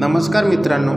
नमस्कार मित्रांनो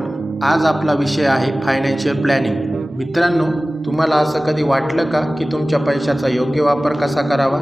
आज आपला विषय आहे फायनान्शियल प्लॅनिंग मित्रांनो तुम्हाला असं कधी वाटलं का की तुमच्या पैशाचा योग्य वापर कसा करावा?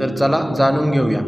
तर चला जाणून घेऊया.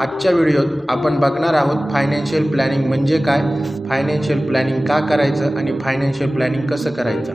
आजच्या व्हिडिओत आपण बघणार आहोत फायनान्शियल प्लॅनिंग म्हणजे काय? फायनान्शियल प्लॅनिंग का करायचं आणि फायनान्शियल प्लॅनिंग कसं करायचं?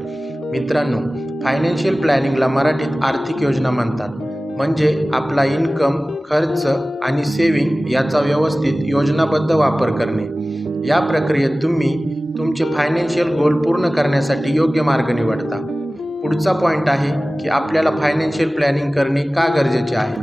मित्रांनो फायनान्शियल प्लॅनिंगला मराठीत आर्थिक योजना म्हणतात. म्हणजे आपला इन्कम खर्च आणि सेविंग याचा व्यवस्थित योजनाबद्ध वापर करणे. या प्रक्रियेत तुम्ही तुमचे फायनान्शियल गोल पूर्ण करण्यासाठी योग्य मार्ग निवडता. पुढचा पॉईंट आहे की आपल्याला फायनान्शियल प्लॅनिंग करणे का गरजेचे आहे?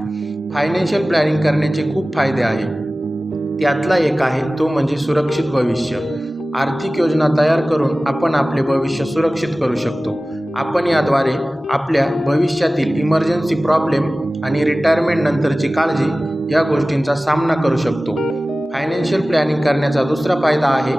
फायनान्शियल प्लॅनिंग करण्याचे खूप फायदे आहे. त्यातला एक आहे तो म्हणजे सुरक्षित भविष्य. आर्थिक योजना तयार करून आपण आपले भविष्य सुरक्षित करू शकतो. आपण याद्वारे आपल्या भविष्यातील इमर्जन्सी प्रॉब्लेम आणि रिटायरमेंट नंतरची काळजी या गोष्टींचा सामना करू शकतो. फायनान्शियल प्लॅनिंग करण्याचा दुसरा फायदा आहे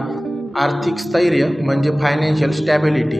आर्थिक स्थैर्य म्हणजे फायनान्शियल स्टॅबिलिटी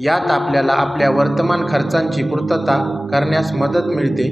यात आपल्याला आपल्या वर्तमान खर्चांची पूर्तता करण्यास मदत मिळते.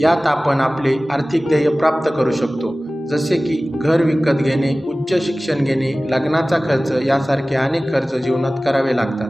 यात आपण आपले आर्थिक ध्येय प्राप्त करू शकतो. जसे की घर विकत घेणे उच्च शिक्षण घेणे लग्नाचा खर्च यासारखे अनेक खर्च जीवनात करावे लागतात.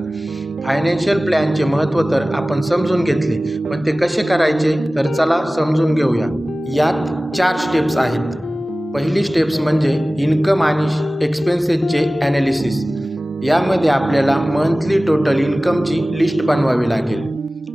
फायनान्शियल प्लॅनचे महत्त्व तर आपण समजून घेतले पण ते कसे करायचे? तर चला समजून घेऊया. यात चार स्टेप्स आहेत. पहिली स्टेप्स म्हणजे इन्कम आणि एक्सपेन्सेसचे ॲनालिसिस यामध्ये आपल्याला मंथली टोटल इन्कमची लिस्ट बनवावी लागेल.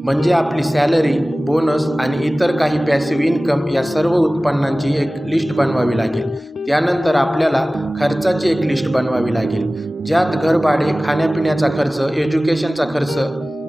म्हणजे आपली सॅलरी बोनस आणि इतर काही पॅसिव्ह इन्कम या सर्व उत्पन्नांची एक लिस्ट बनवावी लागेल. त्यानंतर आपल्याला खर्चाची एक लिस्ट बनवावी लागेल. ज्यात घरभाडे खाण्यापिण्याचा खर्च एज्युकेशनचा खर्च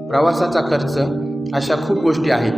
प्रवासाचा खर्च अशा खूप गोष्टी आहेत.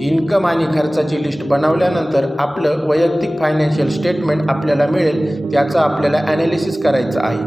इन्कम आणि खर्चाची लिस्ट बनवल्यानंतर आपलं वैयक्तिक फायनान्शियल स्टेटमेंट आपल्याला मिळेल त्याचा आपल्याला ॲनालिसिस करायचं आहे.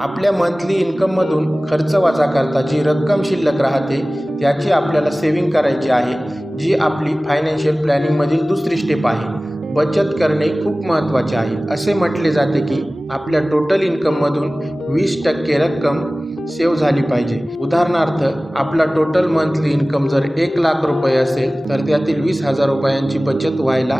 आपल्या मंथली इन्कममधून खर्च वजा करता जी रक्कम शिल्लक राहते त्याची आपल्याला सेविंग करायची आहे जी आपली फायनान्शियल प्लॅनिंगमधील दुसरी स्टेप आहे. बचत करणे खूप महत्त्वाचे आहे. असे म्हटले जाते की आपल्या टोटल इन्कममधून वीस टक्के रक्कम सेव्ह झाली पाहिजे. उदाहरणार्थ आपला टोटल मंथली इन्कम जर एक लाख रुपये असेल तर त्यातील वीस हजार रुपयांची बचत व्हायला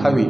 हवी.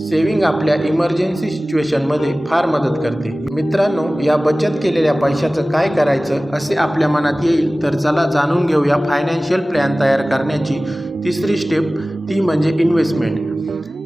सेविंग आपल्या इमर्जन्सी सिच्युएशनमध्ये फार मदत करते. मित्रांनो या बचत केलेल्या पैशाचं काय करायचं असे आपल्या मनात येईल तर चला जाणून घेऊया फायनान्शियल प्लॅन तयार करण्याची तिसरी स्टेप ती म्हणजे इन्व्हेस्टमेंट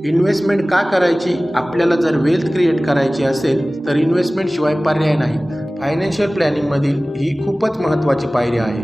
इन्व्हेस्टमेंट का करायची? आपल्याला जर वेल्थ क्रिएट करायची असेल तर इन्व्हेस्टमेंटशिवाय पर्याय नाही. फायनान्शियल प्लॅनिंगमधील ही खूपच महत्त्वाची पायरी आहे.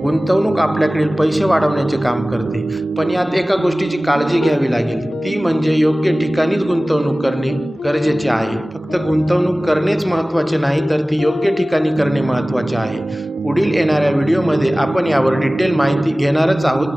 गुंतवणूक आपल्याकडील पैसे वाढवण्याचे काम करते पण यात एका गोष्टीची काळजी घ्यावी लागेल. ती म्हणजे योग्य ठिकाणीच गुंतवणूक करणे गरजेचे आहे. फक्त गुंतवणूक करणेच महत्त्वाचे नाही तर ती योग्य ठिकाणी करणे महत्त्वाचे आहे. पुढील येणाऱ्या व्हिडिओमध्ये आपण यावर डिटेल माहिती घेणारच आहोत.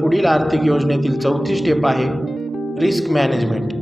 पुढील आर्थिक योजनेतील चौथी स्टेप आहे रिस्क मॅनेजमेंट.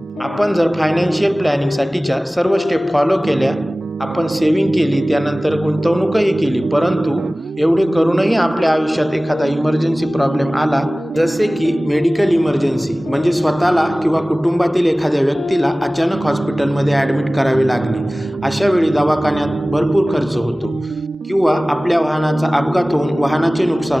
आपण जर फायनान्शियल प्लॅनिंगसाठीच्या सर्व स्टेप फॉलो केल्या आपण सेविंग केली त्यानंतर गुंतवणूकही केली परंतु एवढे करूनही आपल्या आयुष्यात एखादा इमर्जन्सी प्रॉब्लेम आला जसे की मेडिकल इमर्जन्सी म्हणजे स्वतःला किंवा कुटुंबातील एखाद्या व्यक्तीला अचानक हॉस्पिटलमध्ये ॲडमिट करावे लागणे. अशा वेळी दवाखान्यात भरपूर खर्च होतो. किंवा आपल्या वाहनाचा अपघात होऊन वाहनाचे नुकसान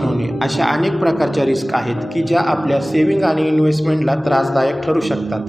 होणे अशा अनेक प्रकारच्या रिस्क आहेत की ज्या आपल्या सेविंग आणि इन्व्हेस्टमेंटला त्रासदायक ठरू शकतात.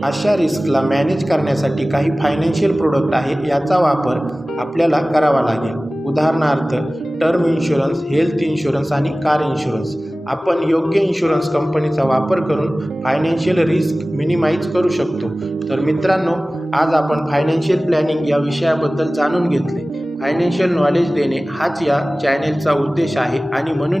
अशा रिस्कला मॅनेज करण्यासाठी काही फायनान्शियल प्रोडक्ट आहे याचा वापर आपल्याला करावा लागेल. उदाहरणार्थ टर्म इन्शुरन्स हेल्थ इन्शुरन्स आणि कार इन्शुरन्स. आपण योग्य इन्शुरन्स कंपनीचा वापर करून फायनान्शियल रिस्क मिनिमाइज करू शकतो. तर मित्रांनो आज आपण फायनान्शियल प्लॅनिंग या विषयाबद्दल जाणून घेतले. फायनान्शियल नॉलेज देणे हाच या चॅनेलचा उद्देश आहे आणि म्हणून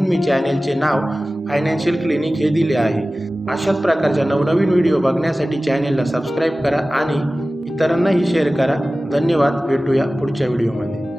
मी चॅनेलचे नाव फायनान्शियल क्लिनिक हे दिले आहे. अशाच प्रकारच्या नवनवीन व्हिडिओ बघण्यासाठी चॅनेलला सबस्क्राईब करा आणि इतरांनाही शेअर करा. धन्यवाद. भेटूया पुढच्या व्हिडिओमध्ये